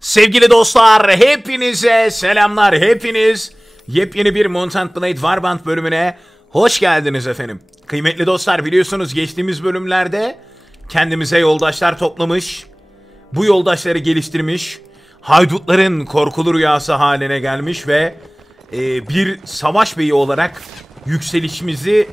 Sevgili dostlar, hepinize selamlar. Hepiniz yepyeni bir Montant Blade Warband bölümüne hoş geldiniz efendim. Kıymetli dostlar biliyorsunuz geçtiğimiz bölümlerde kendimize yoldaşlar toplamış, bu yoldaşları geliştirmiş, haydutların korkulu rüyası haline gelmiş ve e, bir savaş beyi olarak yükselişimizi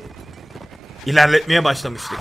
ilerletmeye başlamıştık.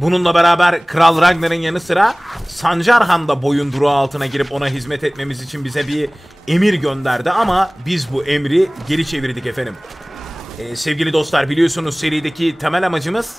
Bununla beraber Kral Ragnar'ın yanı sıra Sancar Han da boyunduruğu altına girip ona hizmet etmemiz için bize bir emir gönderdi ama biz bu emri geri çevirdik efendim. Ee, sevgili dostlar biliyorsunuz serideki temel amacımız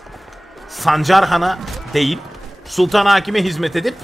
Sancar Han'a değil Sultan Hakim'e hizmet edip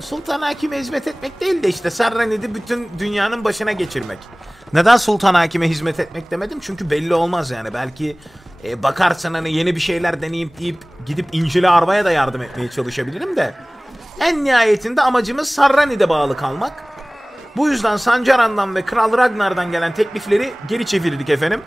Sultan Hakim'e hizmet etmek değil de işte Sarranid'i bütün dünyanın başına geçirmek. Neden Sultan Hakim'e hizmet etmek demedim? Çünkü belli olmaz yani. Belki e, bakarsan hani yeni bir şeyler deneyip deyip gidip İncil'e Arva'ya da yardım etmeye çalışabilirim de. En nihayetinde amacımız Sarranid'e bağlı kalmak. Bu yüzden Sancaran'dan ve Kral Ragnar'dan gelen teklifleri geri çevirdik efendim.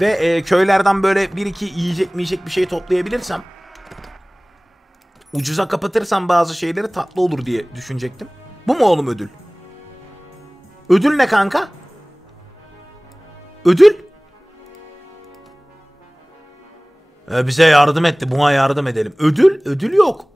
Ve e, köylerden böyle bir iki yiyecek miyecek bir şey toplayabilirsem ucuza kapatırsam bazı şeyleri tatlı olur diye düşünecektim. Bu mu oğlum ödül? Ödül ne kanka? Ödül? Ee, bize yardım etti. Buna yardım edelim. Ödül? Ödül yok.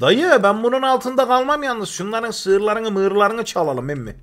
Dayı ben bunun altında kalmam yalnız. Şunların sığırlarını mığırlarını çalalım emmi.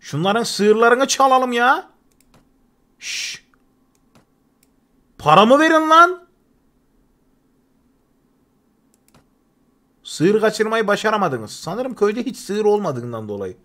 Şunların sığırlarını çalalım ya. Şşş. Paramı verin lan. Sığır kaçırmayı başaramadınız. Sanırım köyde hiç sığır olmadığından dolayı.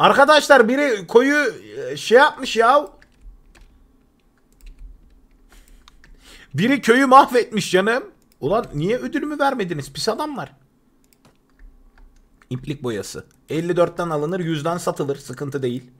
Arkadaşlar biri koyu e, şey yapmış ya. Biri köyü mahvetmiş canım. Ulan niye ödülümü vermediniz pis adamlar? İplik boyası. 54'ten alınır 100'den satılır. Sıkıntı değil.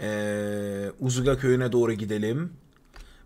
Ee, Uzuga köyüne doğru gidelim.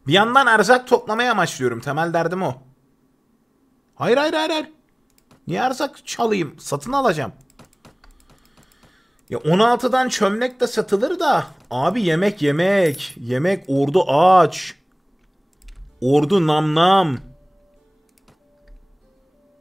Bir yandan erzak toplamaya amaçlıyorum. Temel derdim o. Hayır hayır hayır. hayır. Niye erzak çalayım? Satın alacağım. Ya 16'dan çömlek de satılır da. Abi yemek yemek. Yemek ordu aç. Ordu nam nam.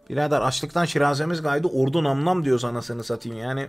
Birader açlıktan şirazemiz kaydı. Ordu nam nam diyoruz anasını satayım yani.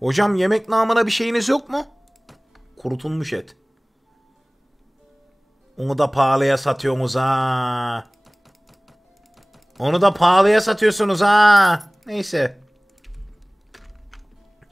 Hocam yemek namına bir şeyiniz yok mu? Kurutulmuş et. Onu da pahalıya satıyorsunuz ha. Onu da pahalıya satıyorsunuz ha. Neyse.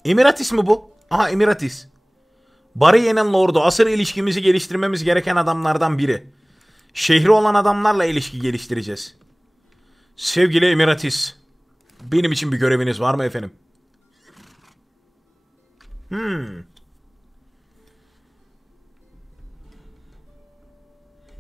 Emiratis mi bu? Aha Emiratis. Barı yenen Lord'u asır ilişkimizi geliştirmemiz gereken adamlardan biri. Şehri olan adamlarla ilişki geliştireceğiz. Sevgili Emiratis. Benim için bir göreviniz var mı efendim? Hmm.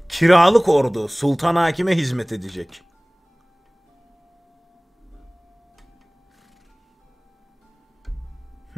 Kiralık ordu Sultan Hakim'e hizmet edecek.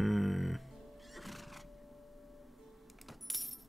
Hmm.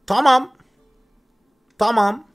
Tamam. Tamam.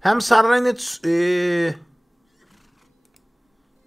Hem Sarranit ee,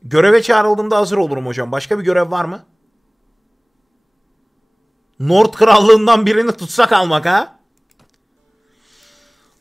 göreve çağrıldığımda hazır olurum hocam. Başka bir görev var mı? Nord Krallığından birini tutsak almak ha?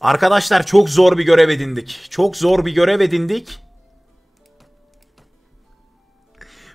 Arkadaşlar çok zor bir görev edindik. Çok zor bir görev edindik.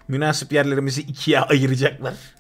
Münasip yerlerimizi ikiye ayıracaklar.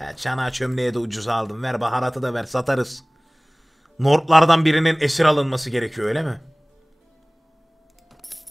Ya, çanağı çömleğe de ucuz aldım. Ver baharatı da ver satarız. Nordlardan birinin esir alınması gerekiyor öyle mi?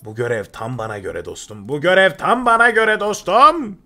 Bu görev tam bana göre dostum. Bu görev tam bana göre dostum.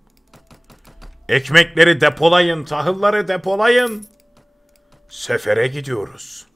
Ekmekleri depolayın, tahılları depolayın. Sefere gidiyoruz.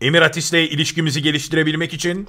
Emiratis'le ilişkimizi geliştirebilmek için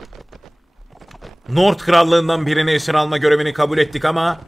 Nord Krallığından birini esir alma görevini kabul ettik ama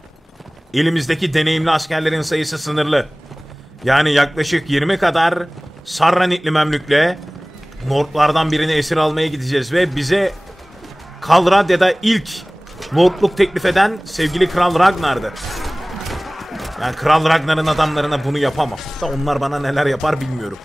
elimizdeki deneyimli askerlerin sayısı sınırlı. Yani yaklaşık 20 kadar Sarranitli Memlük'le Nordlardan birini esir almaya gideceğiz ve bize Kalradya'da ilk Lordluk teklif eden sevgili Kral Ragnar'dı. Yani Kral Ragnar'ın adamlarına bunu yapamam. Da onlar bana neler yapar bilmiyorum.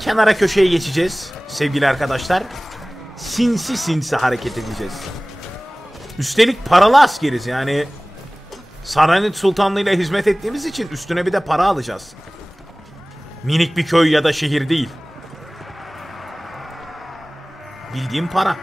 Kenara köşeye geçeceğiz sevgili arkadaşlar. Sinsi sinsi hareket edeceğiz. Üstelik paralı askeriz yani. Saranit Sultanlığı ile hizmet ettiğimiz için üstüne bir de para alacağız. Minik bir köy ya da şehir değil. Bildiğim para.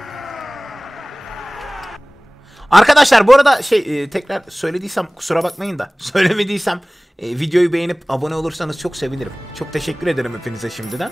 Arkadaşlar bu arada şey e, tekrar söylediysem kusura bakmayın da söylemediysem e, videoyu beğenip abone olursanız çok sevinirim. Çok teşekkür ederim hepinize şimdiden.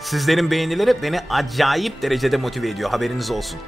Sizlerin beğenileri beni acayip derecede motive ediyor haberiniz olsun.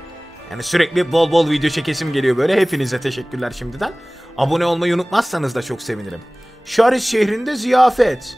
Yani sürekli bol bol video çekesim geliyor böyle. Hepinize teşekkürler şimdiden. Abone olmayı unutmazsanız da çok sevinirim. Şaris şehrinde ziyafet.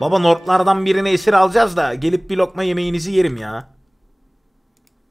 Baba Nordlardan birini esir alacağız da gelip bir lokma yemeğinizi yerim ya.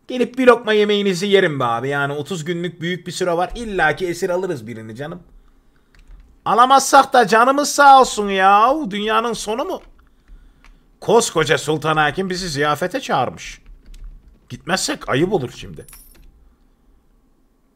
Gelip bir lokma yemeğinizi yerim be abi. Yani 30 günlük büyük bir süre var. İlla ki esir alırız birini canım. Alamazsak da canımız sağ olsun ya. Dünyanın sonu mu? Koskoca Sultan Hakim bizi ziyafete çağırmış. Gitmezsek ayıp olur şimdi.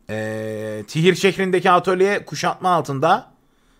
Ee, Tihir şehrindeki atölye kuşatma altında.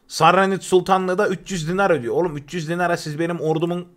Sarranit Sultanlığı da 300 dinar ödüyor. Oğlum 300 dinara siz benim ordumun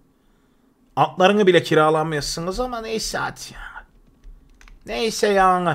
atlarını bile kiralamıyorsunuz ama neyse hadi ya. Neyse yani.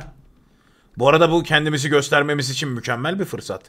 Bu arada bu kendimizi göstermemiz için mükemmel bir fırsat.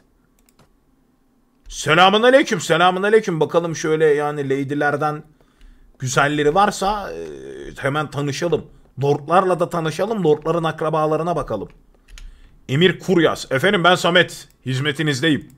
Selamun aleyküm, selamun aleyküm. Bakalım şöyle yani lady'lerden güzelleri varsa e, hemen tanışalım. Lordlarla da tanışalım. Lordların akrabalarına bakalım. Emir Kuryas. Efendim ben Samet. Hizmetinizdeyim.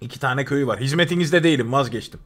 İki tane köyü var. Hizmetinizde değilim vazgeçtim.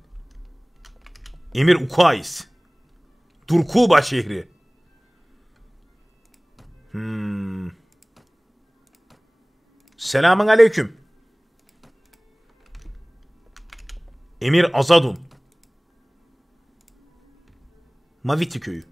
Emir Ukais. Durkuba şehri. Hmm. Selamun aleyküm. Emir Azadun. Maviti köyü.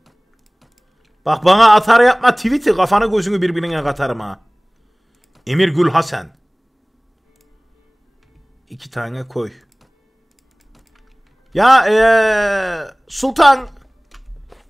Bak bana atar yapma tweet'i kafanı gözünü birbirine katarım ha. Emir Gül Hasan. İki tane koy. Ya ee, Sultan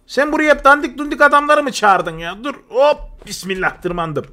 sen buraya hep dandik dundik adamları mı çağırdın ya? Dur hop bismillah tırmandım.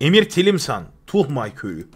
Emir Tilimsan Tuhmay köyü.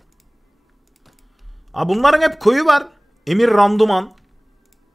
Ha bunların hep koyu var. Emir Randuman.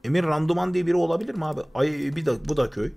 Emir Randuman diye biri olabilir mi abi? Ay bir de bu da köy.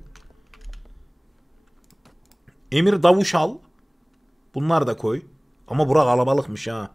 Emir Davuşal. Bunlar da koy. Ama bura kalabalıkmış ha.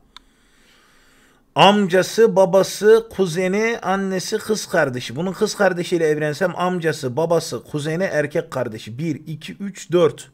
Amcası, babası, kuzeni, annesi, kız kardeşi. Bunun kız kardeşiyle evrensem amcası, babası, kuzeni, erkek kardeşi. 1, 2, 3, 4.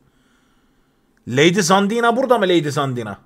Lady Zandina burada mı Lady Zandina?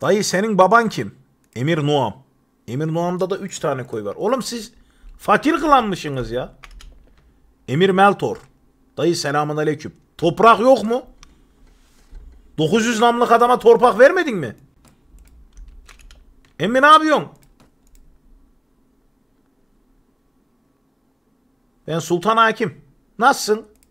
Dayı senin baban kim? Emir Nuam. Emir Nuam'da da 3 tane koy var. Oğlum siz fakir kılanmışsınız ya. Emir Meltor. Dayı selamun aleyküm. Toprak yok mu? 900 namlık adama torpak vermedin mi? Emmi ne yapıyorsun? Ben Sultan Hakim. Nasılsın?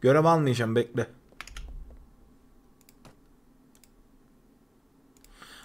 Görev almayacağım bekle.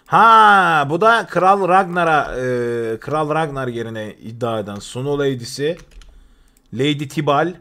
Ha bu da Kral Ragnar'a e, Kral Ragnar yerine iddia eden Snow Lady'si Lady Tibal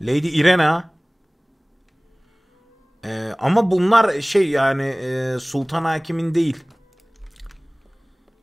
Lady Irena ee, ama bunlar şey yani e, Sultan Hakim'in değil.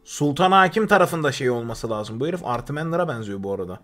Sultan Hakim tarafında şey olması lazım. Bu herif Artimenler'a benziyor bu arada.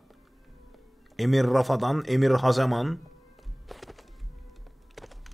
Emir Rafa'dan, Emir Hazeman.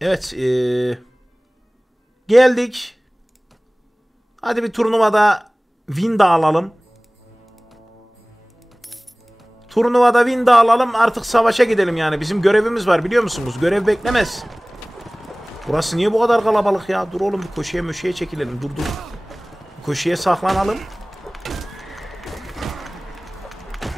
Evet. Ee, geldik. Hadi bir turnuvada win de alalım. Turnuvada win de alalım artık savaşa gidelim yani. Bizim görevimiz var biliyor musunuz? Görev beklemez. Burası niye bu kadar kalabalık ya? Dur oğlum bir koşuya möşeye çekilelim. Dur dur. Koşuya saklanalım.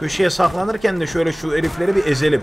Köşeye saklanırken de şöyle şu herifleri bir ezelim.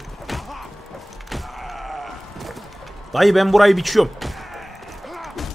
Dayı ben burayı biçiyorum.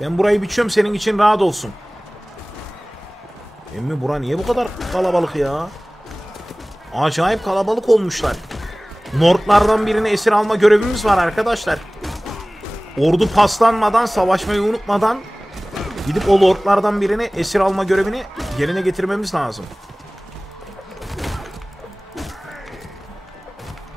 Ben burayı biçiyorum senin için rahat olsun. Emmi bura niye bu kadar kalabalık ya? Acayip kalabalık olmuşlar. Nordlardan birini esir alma görevimiz var arkadaşlar. Ordu paslanmadan, savaşmayı unutmadan gidip o lordlardan birini esir alma görevini yerine getirmemiz lazım.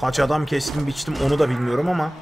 Kaç adam kestim biçtim onu da bilmiyorum ama.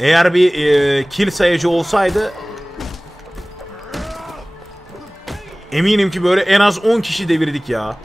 Eğer bir e, kill sayıcı olsaydı eminim ki böyle en az 10 kişi devirdik ya.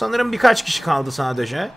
Sanırım birkaç kişi kaldı sadece.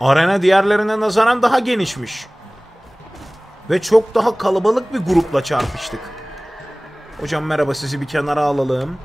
Arena diğerlerine nazaran daha genişmiş. Ve çok daha kalabalık bir grupla çarpıştık. Hocam merhaba sizi bir kenara alalım.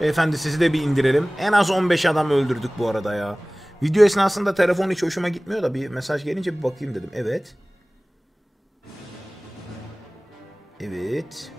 Beyefendi sizi de bir indirelim. En az 15 adam öldürdük bu arada ya. Video esnasında telefon hiç hoşuma gitmiyor da bir mesaj gelince bir bakayım dedim. Evet. Evet.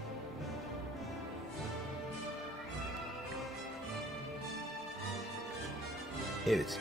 Evet.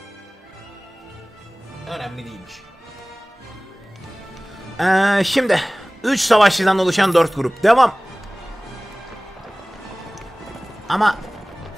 Önemli değilmiş. Ee, şimdi 3 savaşçıdan oluşan 4 grup. Devam. Ama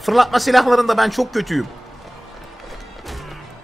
fırlatma silahlarında ben çok kötüyüm.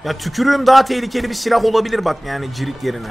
Ya tükürüğüm daha tehlikeli bir silah olabilir bak yani cirit yerine.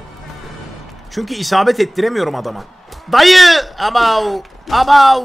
Çünkü isabet ettiremiyorum adama. Dayı! Abav! Abav!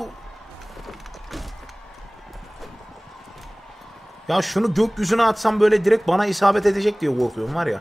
Ya şunu gökyüzüne atsam böyle direkt bana isabet edecek diye korkuyorum var ya.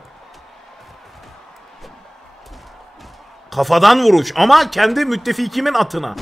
Kafadan vuruş ama kendi müttefikimin atına.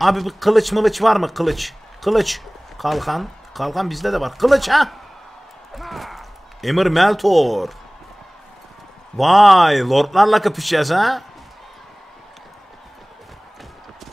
Abi bir kılıç mılıç var mı kılıç? Kılıç. Kalkan. Kalkan bizde de var. Kılıç ha. Emir Meltor. Vay lordlarla kapışacağız ha.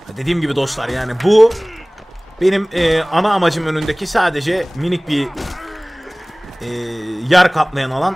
Dediğim gibi dostlar yani bu benim e, ana amacım önündeki sadece minik bir e, yer kaplayan alan.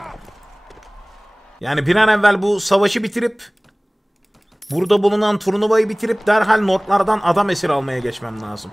Yani bir an evvel bu savaşı bitirip burada bulunan turnuvayı bitirip derhal notlardan adam esir almaya geçmem lazım.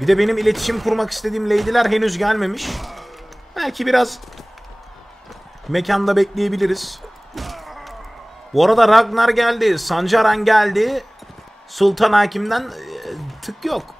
Bir de benim iletişim kurmak istediğim lady'ler henüz gelmemiş. Belki biraz mekanda bekleyebiliriz. Bu arada Ragnar geldi. Sancaran geldi. Sultan Hakim'den e, tık yok.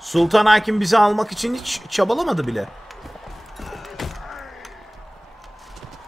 Sultan Hakim bizi almak için hiç çabalamadı bile.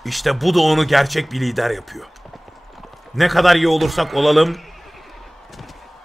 İşte bu da onu gerçek bir lider yapıyor. Ne kadar iyi olursak olalım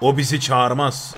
o bizi çağırmaz.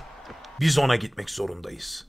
Biz ona gitmek zorundayız.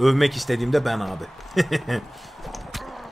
Övmek istediğimde ben abi.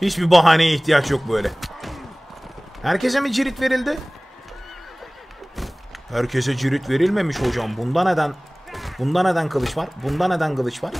Hiçbir bahaneye ihtiyaç yok böyle. Herkese mi cirit verildi? Herkese cirit verilmemiş hocam. Bunda neden? Bunda neden kılıç var? Bunda neden kılıç var?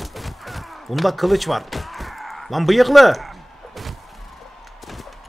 Bunda kılıç var. Lan bıyıklı.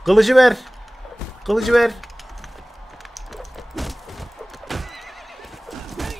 Kılıcı ver. Kılıcı ver.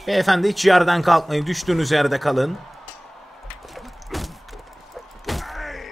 Beyefendi hiç yerden kalkmayın. Düştüğünüz yerde kalın.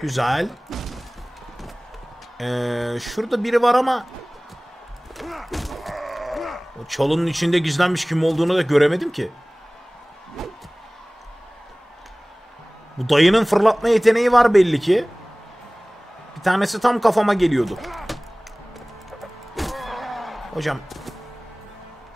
Güzel. Ee, şurada biri var ama çalının içinde gizlenmiş kim olduğunu da göremedim ki. Bu dayının fırlatma yeteneği var belli ki. Bir tanesi tam kafama geliyordu. Hocam.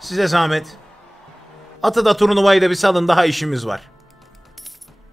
Size zahmet. Atı da turnuvayı da bir salın daha işimiz var.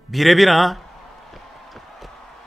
Bire bir ha.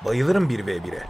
Bayılırım 1v1'e.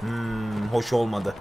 Hmm, hoş olmadı.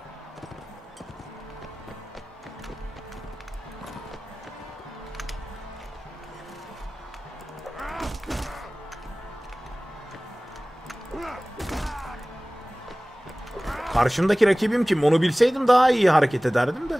Karşımdaki rakibim kim? Onu bilseydim daha iyi hareket ederdim de.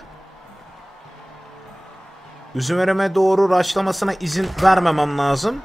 Üzümereme doğru raşlamasına izin vermemem lazım.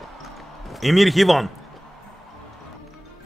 Emir Hivan.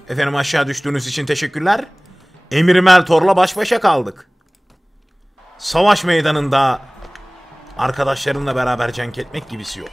Efendim aşağı düştüğünüz için teşekkürler. Emir Meltor'la baş başa kaldık. Savaş meydanında arkadaşlarımla beraber cenk etmek gibisi yok.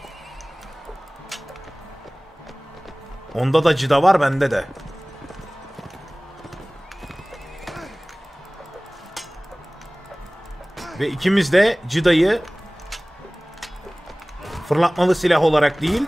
Onda da cida var bende de. Ve ikimiz de cidayı fırlatmalı silah olarak değil,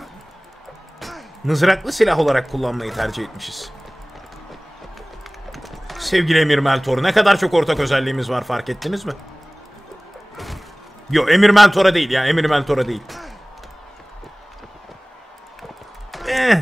mızraklı silah olarak kullanmayı tercih etmişiz. Sevgili Emir Meltor ne kadar çok ortak özelliğimiz var fark ettiniz mi? Yok Emir Meltor'a değil ya Emir Meltor'a değil. Eh.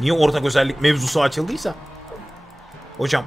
Niye ortak özellik mevzusu açıldıysa? Hocam.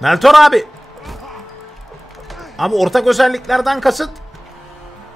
Meltor abi. Abi ortak özelliklerden kasıt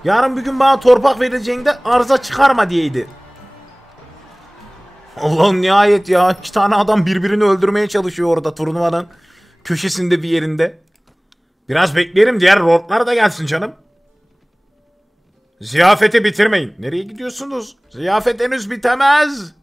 yarın bir gün bana torpak verileceğinde arıza çıkarma diyeydi. Allah'ım nihayet ya. iki tane adam birbirini öldürmeye çalışıyor orada turnuvanın köşesinde bir yerinde. Biraz bekleyelim diğer lordlar da gelsin canım. Ziyafeti bitirmeyin. Nereye gidiyorsunuz? Ziyafet henüz bitemez.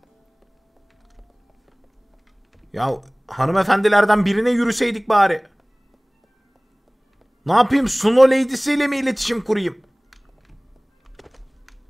Ya hanımefendilerden birine yürüseydik bari. Ne yapayım? Suno Lady'siyle mi iletişim kurayım?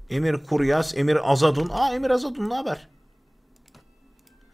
Emir Kuryas, Emir Azadun. Aa Emir Azadun ne haber?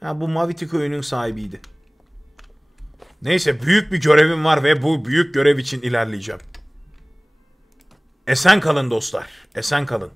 Ya bu Maviti köyünün sahibiydi. Neyse büyük bir görevim var ve bu büyük görev için ilerleyeceğim. Esen kalın dostlar. Esen kalın.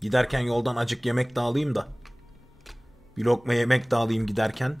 Giderken yoldan acık yemek de alayım da. Bir lokma yemek de alayım giderken.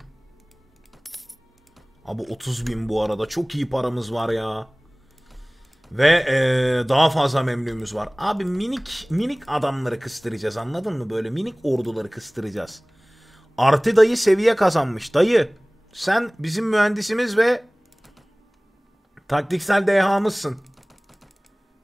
Abi 30 bin bu arada. Çok iyi paramız var ya. Ve ee, daha fazla memnunumuz var. Abi minik minik adamları kıstıracağız anladın mı? Böyle minik orduları kıstıracağız. Artı dayı seviye kazanmış. Dayı sen bizim mühendisimiz ve taktiksel dehamızsın.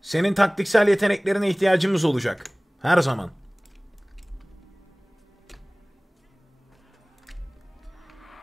Senin taktiksel yeteneklerine ihtiyacımız olacak. Her zaman.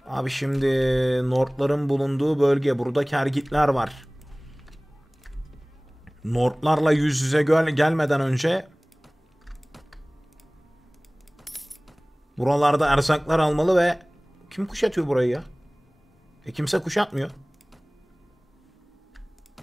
Abi şimdi Nordların bulunduğu bölge. Burada kergitler var. Nordlarla yüz yüze gel gelmeden önce buralarda erzaklar almalı ve kim kuşatıyor burayı ya? E kimse kuşatmıyor.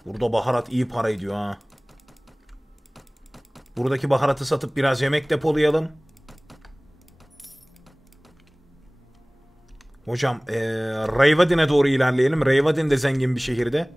Burada baharat iyi para ediyor ha. Buradaki baharatı satıp biraz yemek depolayalım. Hocam ee, Reyvadin'e doğru ilerleyelim. Reyvadin de zengin bir şehirde.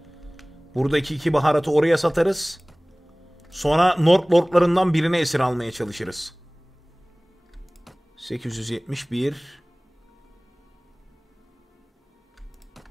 Buradaki iki baharatı oraya satarız. Sonra Nord Lordlarından birine esir almaya çalışırız. 871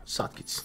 Sat gitsin.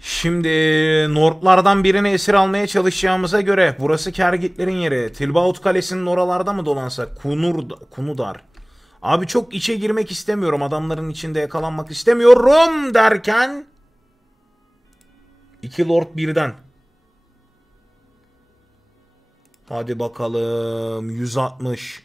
Şimdi Nordlardan birini esir almaya çalışacağımıza göre burası Kergitlerin yeri. Tilbaut Kalesi'nin oralarda mı dolansak? Kunur, Kunudar. Abi çok içe girmek istemiyorum. Adamların içinde yakalanmak istemiyorum derken iki lord birden. Hadi bakalım 160.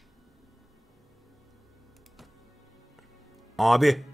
Abi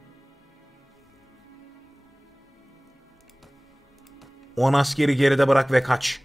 10 askeri geride bırak ve kaç.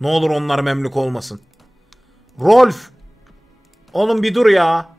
Ne olur onlar memlük olmasın. Rolf. Oğlum bir dur ya.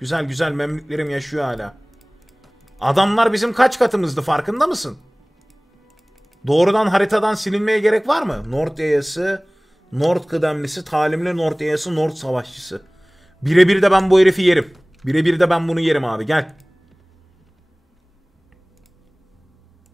Güzel güzel memlüklerim yaşıyor hala. Adamlar bizim kaç katımızdı farkında mısın? Doğrudan haritadan silinmeye gerek var mı? Nord yayası, Nord kıdemlisi, talimli Nord yayası, Nord savaşçısı. Birebir de ben bu herifi yerim. Birebir de ben bunu yerim abi gel.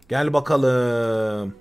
Gel bakalım.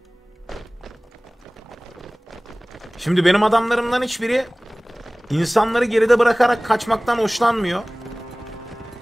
Şimdi benim adamlarımdan hiçbiri insanları geride bırakarak kaçmaktan hoşlanmıyor.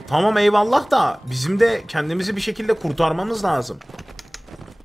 Tamam eyvallah da bizim de kendimizi bir şekilde kurtarmamız lazım.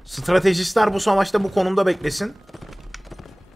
Stratejistler bu savaşta bu konumda beklesin.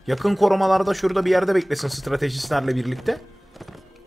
Yakın korumalarda şurada bir yerde beklesin stratejistlerle birlikte.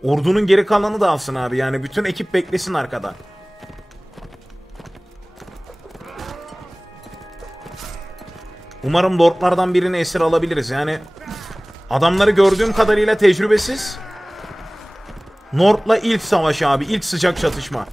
Ordunun geri kalanı da alsın abi. Yani bütün ekip beklesin arkada. Umarım lordlardan birini esir alabiliriz. Yani adamları gördüğüm kadarıyla tecrübesiz. Nord'la ilk savaş abi. ilk sıcak çatışma.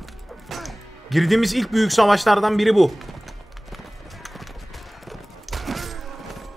Girdiğimiz ilk büyük savaşlardan biri bu.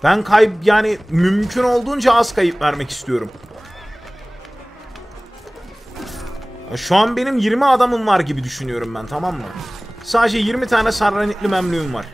Ben kayıp yani mümkün olduğunca az kayıp vermek istiyorum. Şu an benim 20 adamım var gibi düşünüyorum ben tamam mı? Sadece 20 tane sarranitli memnunum var.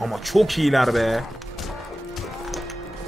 Ama çok iyiler be.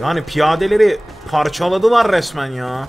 Yani piyadeleri parçaladılar resmen ya.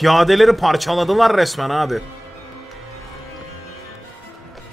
Piyadeleri parçaladılar resmen abi.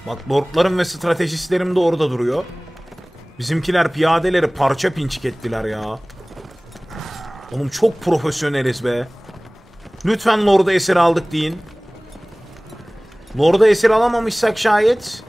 Bak lordlarım ve stratejistlerim de orada duruyor. Bizimkiler piyadeleri parça pinçik ettiler ya. Oğlum çok profesyoneliz be. Lütfen Lord'u esir aldık deyin. Lord'u esir alamamışsak şayet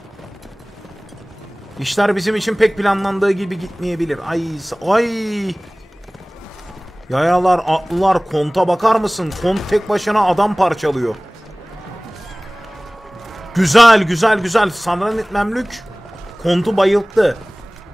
işler bizim için pek planlandığı gibi gitmeyebilir. Ay ay. Yayalar, atlılar, konta bakar mısın? Kont tek başına adam parçalıyor. Güzel, güzel, güzel. Sanranit Memlük kontu bayılttı.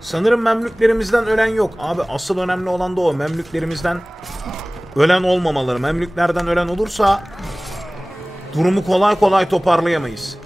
Sanırım Memlüklerimizden ölen yok. Abi asıl önemli olan da o. Memlüklerimizden ölen olmamaları. Memlüklerden ölen olursa durumu kolay kolay toparlayamayız.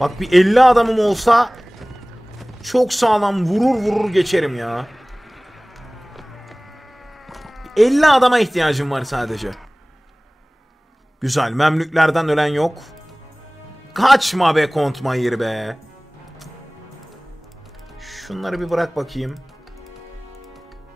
Bak bir 50 adamım olsa çok sağlam vurur vurur geçerim ya. 50 adama ihtiyacım var sadece. Güzel. Memlüklerden ölen yok. Kaçma be Kont Mayır be. Şunları bir bırak bakayım.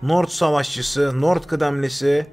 Nord Savaşçısı, Nord Kıdemlisi,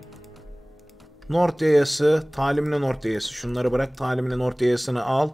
Nord Yayası, Talimli Nord Yayası. Şunları bırak. Talimli Nord Yayasını al.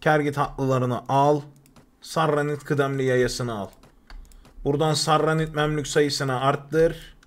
Kergit hatlılarını al. Sarranit Kıdemli Yayasını al. Buradan Sarranit Memlük sayısını arttır.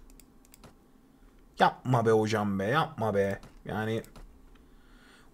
Yapma be hocam be yapma be. Yani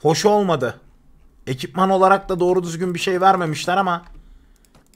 hoş olmadı. Ekipman olarak da doğru düzgün bir şey vermemişler ama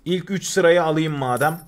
ilk 3 sırayı alayım madem.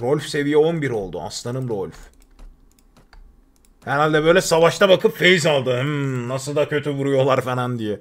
Rolf seviye 11 oldu. Aslanım Rolf. Herhalde böyle savaşta bakıp feyiz aldı. Hmm, nasıl da kötü vuruyorlar falan diye.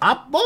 Abo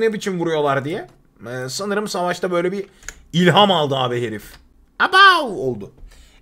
ne biçim vuruyorlar diye. Ee, sanırım savaşta böyle bir ilham aldı abi herif. Abo oldu.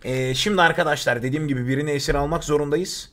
Ee, şimdi arkadaşlar dediğim gibi birini esir almak zorundayız.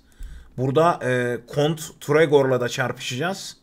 Burada e, Kont Tregor'la da çarpışacağız.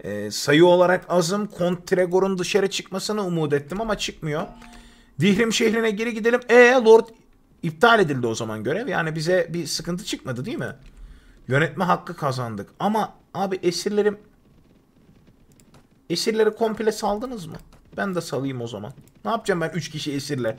E, sayı olarak azım. Kont Tregor'un dışarı çıkmasını umut ettim ama çıkmıyor. Dihrim şehrine geri gidelim. E Lord iptal edildi o zaman görev. Yani bize bir sıkıntı çıkmadı değil mi? Yönetme hakkı kazandık. Ama abi esirlerim esirleri komple saldınız mı? Ben de salayım o zaman. Ne yapacağım ben 3 kişi esirle?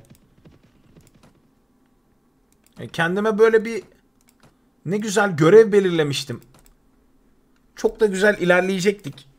E, kendime böyle bir ne güzel görev belirlemiştim. Çok da güzel ilerleyecektik.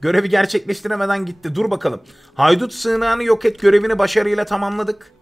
Görevi gerçekleştiremeden gitti. Dur bakalım. Haydut sığınağını yok et görevini başarıyla tamamladık.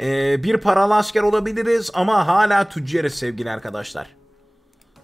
Ee, bir paralı asker olabiliriz ama hala tüccarız sevgili arkadaşlar.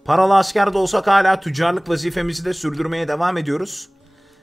Paralı asker de olsak hala tüccarlık vazifemizi de sürdürmeye devam ediyoruz.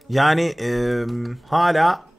Yani ee, hala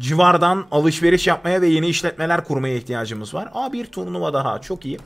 civardan alışveriş yapmaya ve yeni işletmeler kurmaya ihtiyacımız var. Aa bir turnuva daha çok iyi.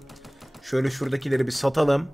Şöyle şuradakileri bir satalım.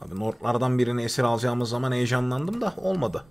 Abi Nordlardan birini esir alacağımız zaman heyecanlandım da olmadı.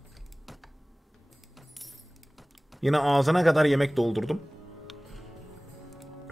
Yine ağzına kadar yemek doldurdum.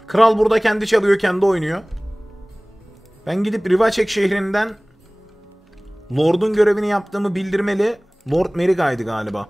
Kral burada kendi çalıyor, kendi oynuyor. Ben gidip Rivacek şehrinden Lord'un görevini yaptığımı bildirmeli. Lord Merigay'dı galiba.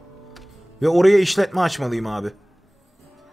Ve oraya işletme açmalıyım abi.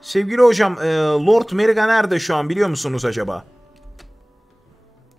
Sevgili hocam, e, Lord Meriga nerede şu an biliyor musunuz acaba?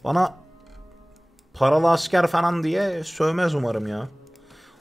Bana paralı asker falan diye sövmez umarım ya.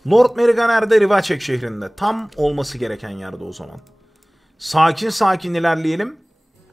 Lord Meriga nerede? Rivacek şehrinde. Tam olması gereken yerde o zaman. Sakin sakin ilerleyelim.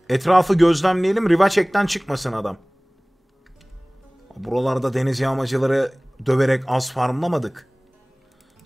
Etrafı gözlemleyelim. Rivacek'ten çıkmasın adam. Buralarda deniz yağmacıları döverek az farmlamadık.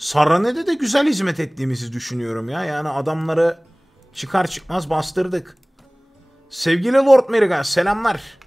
Sarrane'de de güzel hizmet ettiğimizi düşünüyorum ya. Yani adamları çıkar çıkmaz bastırdık. Sevgili Lord Merigan selamlar.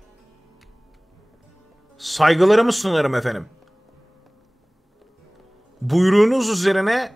Saygılarımı sunarım efendim. Buyruğunuz üzerine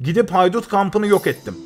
gidip haydut kampını yok ettim.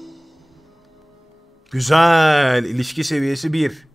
Güzel. ilişki seviyesi 1.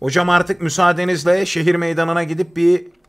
Hocam artık müsaadenizle şehir meydanına gidip bir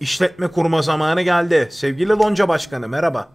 işletme kurma zamanı geldi. Sevgili Lonca Başkanı merhaba.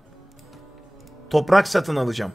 Toprak satın alacağım.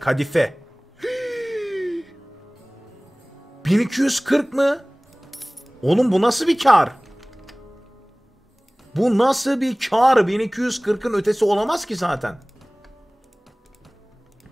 Kadife. 1240 mı? Oğlum bu nasıl bir kar? Bu nasıl bir kar? 1240'ın ötesi olamaz ki zaten.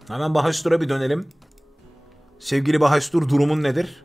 Hemen Bahastur'a bir dönelim. Sevgili Bahastur durumun nedir?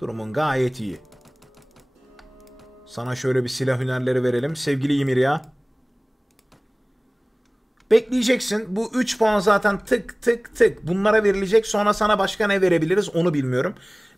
Durumun gayet iyi. Sana şöyle bir silah hünerleri verelim. Sevgili Ymir Bekleyeceksin. Bu 3 puan zaten tık tık tık. Bunlara verilecek. Sonra sana başka ne verebiliriz onu bilmiyorum.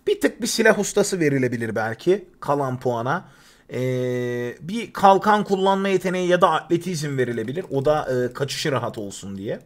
Bir tık bir silah ustası verilebilir belki. Kalan puana. Ee, bir kalkan kullanma yeteneği ya da atletizm verilebilir. O da e, kaçışı rahat olsun diye.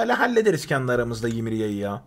Öyle hallederiz kendi aramızda Ymiria'yı ya.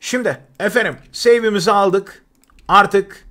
Şimdi efendim save'imizi aldık. Artık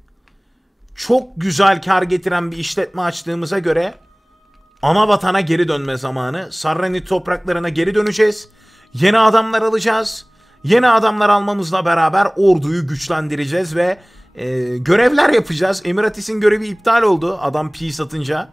çok güzel kar getiren bir işletme açtığımıza göre ana vatana geri dönme zamanı. Sarrani topraklarına geri döneceğiz. Yeni adamlar alacağız. Yeni adamlar almamızla beraber orduyu güçlendireceğiz ve e, görevler yapacağız. Emiratis'in görevi iptal oldu adam pi satınca.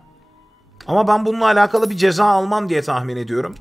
Ama ben bununla alakalı bir ceza almam diye tahmin ediyorum.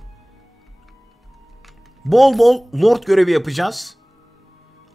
Bol bol lord görevi yapacağız.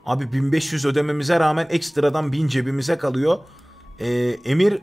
Abi 1500 ödememize rağmen ekstradan 1000 cebimize kalıyor. Ee, Emir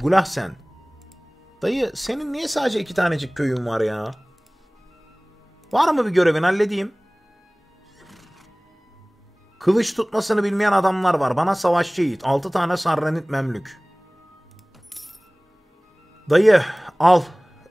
Gulahsen. Dayı senin niye sadece iki tanecik köyün var ya? Var mı bir görevin halledeyim? Kılıç tutmasını bilmeyen adamlar var. Bana savaşçı yiğit. 6 tane sarranit memlük. Dayı al.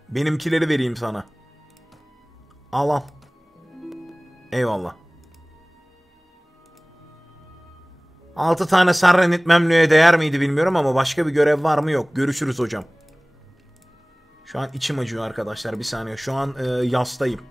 Benimkileri vereyim sana. Al al. Eyvallah. 6 tane sarranit memlüğe değer miydi bilmiyorum ama başka bir görev var mı yok. Görüşürüz hocam. Şu an içim acıyor arkadaşlar bir saniye. Şu an e, yastayım.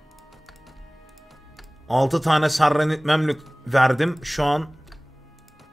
6 tane sarranit memlük verdim. Şu an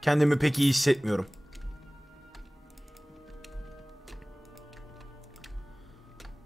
kendimi pek iyi hissetmiyorum.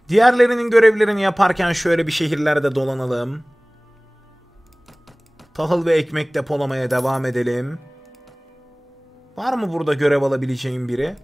Diğerlerinin görevlerini yaparken şöyle bir şehirlerde dolanalım. Tahıl ve ekmek depolamaya devam edelim. Var mı burada görev alabileceğim biri?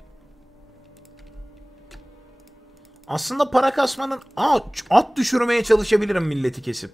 Aslında para kasmanın... Aa, at düşürmeye çalışabilirim milleti kesip.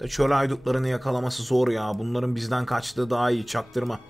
Da çöl haydutlarını yakalaması zor ya. Bunların bizden kaçtığı daha iyi. Çaktırma.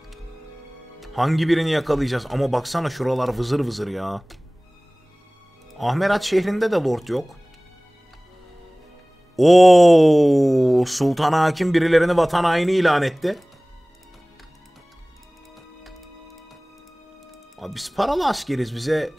Hangi birini yakalayacağız? Ama baksana şuralar vızır vızır ya. Ahmerat şehrinde de lord yok. Oo, Sultan Hakim birilerini vatan haini ilan etti. Abi biz paralı askeriz. Bize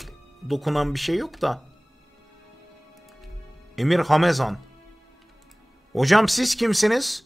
dokunan bir şey yok da. Emir Hamezan. Hocam siz kimsiniz?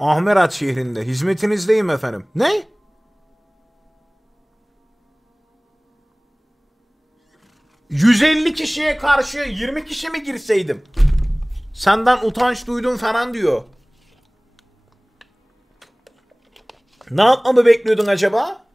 Ahmerat şehrinde. Hizmetinizdeyim efendim. Ne? ...150 kişiye karşı 20 kişi mi girseydim? Senden utanç duydum falan diyor. Ne yapmamı bekliyordun acaba?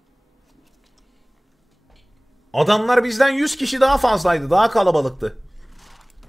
Adamlar bizden 100 kişi daha fazlaydı. Daha kalabalıktı.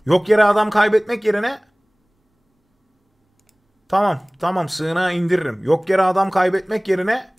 Yok yere adam kaybetmek yerine Tamam tamam sığınağı indiririm. Yok yere adam kaybetmek yerine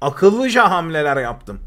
akıllıca hamleler yaptım.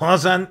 Bazen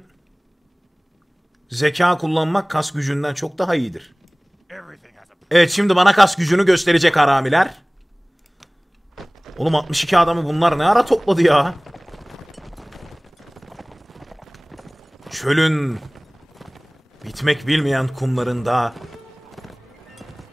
zeka kullanmak kas gücünden çok daha iyidir. Evet şimdi bana kas gücünü gösterecek haramiler. Oğlum 62 adamı bunlar ne ara topladı ya? Çölün bitmek bilmeyen kumlarında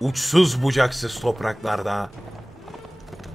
uçsuz bucaksız topraklarda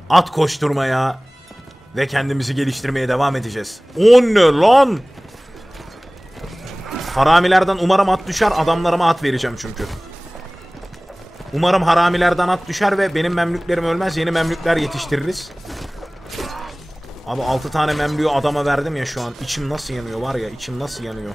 at koşturmaya ve kendimizi geliştirmeye devam edeceğiz. O ne lan? Haramilerden umarım at düşer. Adamlarıma at vereceğim çünkü. Umarım haramilerden at düşer ve benim memlüklerim ölmez. Yeni memlükler yetiştiririz. Abi 6 tane memlüğü adama verdim ya şu an. İçim nasıl yanıyor var ya. içim nasıl yanıyor.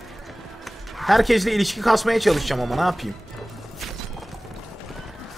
Herkesle ilişki kasmaya çalışacağım ama ne yapayım.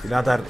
Birader.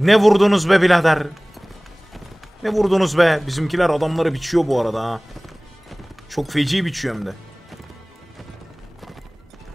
Ne vurdunuz be birader. Ne vurdunuz be. Bizimkiler adamları biçiyor bu arada ha. Çok feci biçiyor hem de.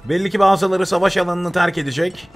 Belli ki bazıları savaş alanını terk edecek.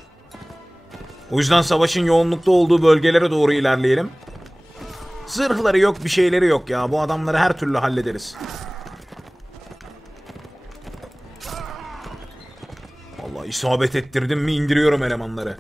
O yüzden savaşın yoğunlukta olduğu bölgelere doğru ilerleyelim. Zırhları yok bir şeyleri yok ya. Bu adamları her türlü hallederiz. Allah isabet ettirdim mi indiriyorum elemanları.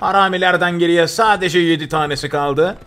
Haramilerden geriye sadece 7 tanesi kaldı.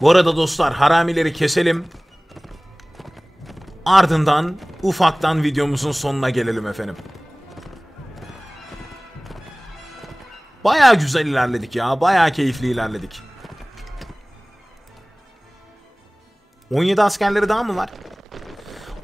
Bu arada dostlar haramileri keselim. Ardından ufaktan videomuzun sonuna gelelim efendim. Baya güzel ilerledik ya. Baya keyifli ilerledik. 17 askerleri daha mı var?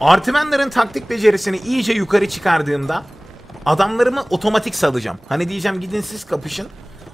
Artimenlerin taktik becerisini iyice yukarı çıkardığımda adamlarımı otomatik salacağım. Hani diyeceğim gidin siz kapışın.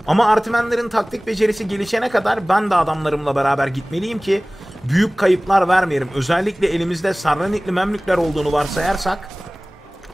Ama Artimenlerin taktik becerisi gelişene kadar ben de adamlarımla beraber gitmeliyim ki büyük kayıplar vermeyelim. Özellikle elimizde Sarranikli Memlükler olduğunu varsayarsak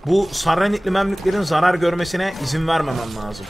bu Sarranikli Memlüklerin zarar görmesine izin vermemem lazım.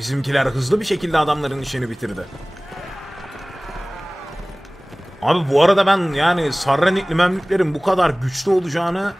Bizimkiler hızlı bir şekilde adamların işini bitirdi. Abi bu arada ben yani Sarranikli memlüklerin bu kadar güçlü olacağını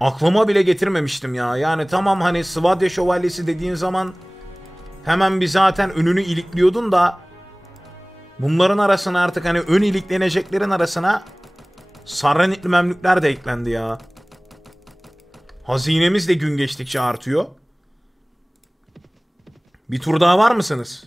Aklıma bile getirmemiştim ya. Yani tamam hani Svadya Şövalyesi dediğin zaman hemen bir zaten önünü ilikliyordun da bunların arasına artık hani ön ilikleneceklerin arasına Sarranitli Memlükler de eklendi ya. Hazinemiz de gün geçtikçe artıyor. Bir tur daha var mısınız?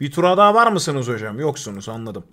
Bir tura daha var mısınız hocam? Yoksunuz anladım.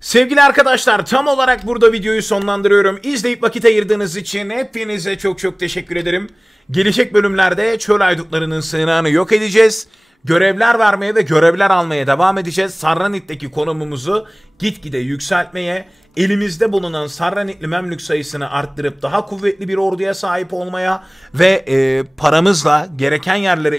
Sevgili arkadaşlar tam olarak burada videoyu sonlandırıyorum. İzleyip vakit ayırdığınız için hepinize çok çok teşekkür ederim. Gelecek bölümlerde çöl aydutlarının sığınağını yok edeceğiz. Görevler vermeye ve görevler almaya devam edeceğiz. Sarranit'teki konumumuzu gitgide yükseltmeye, elimizde bulunan Sarranitli Memlük sayısını arttırıp daha kuvvetli bir orduya sahip olmaya ve e, paramızla gereken yerlere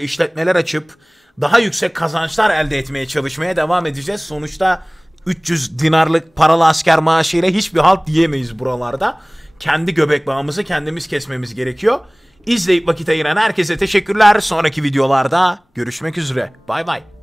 işletmeler açıp daha yüksek kazançlar elde etmeye çalışmaya devam edeceğiz. Sonuçta 300 dinarlık paralı asker maaşıyla hiçbir halt diyemeyiz buralarda. Kendi göbek bağımızı kendimiz kesmemiz gerekiyor. İzleyip vakit ayıran herkese teşekkürler. Sonraki videolarda görüşmek üzere. Bay bay.